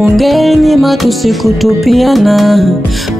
Bungeni matusi kutupiana,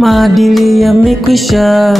maadili yamekwisha.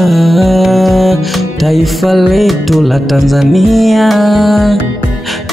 Taifa letu la Tanzania,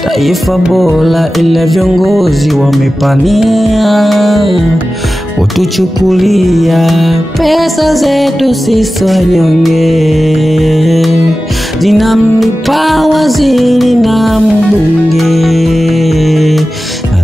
taifa bora, ila viongozi wamepania kutuchukulia pesa zetu sisi wanyonge, zinamlipa waziri na.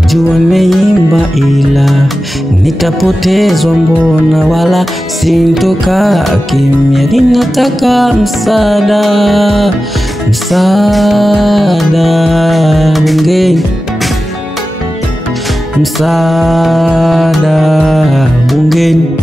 Najua nimeimba ila nitapotezwa, mbona wala sintoka. Kimya. Ninataka msaada, msaada bungeni, msaada bungeni,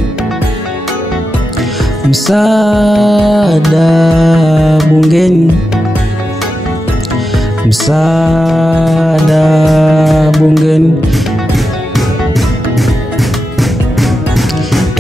msaada bungeni, msaada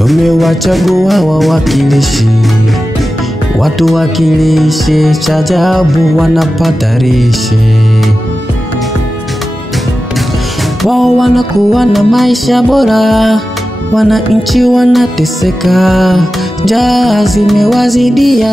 Tumewachagua wawakilishi, watu wakilishe, cha ajabu. Wao wanakuwa na maisha bora, wananchi wanateseka, njaa zimewazidia,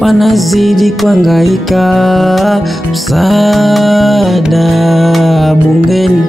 wanazidi kuhangaika. Msaada bungeni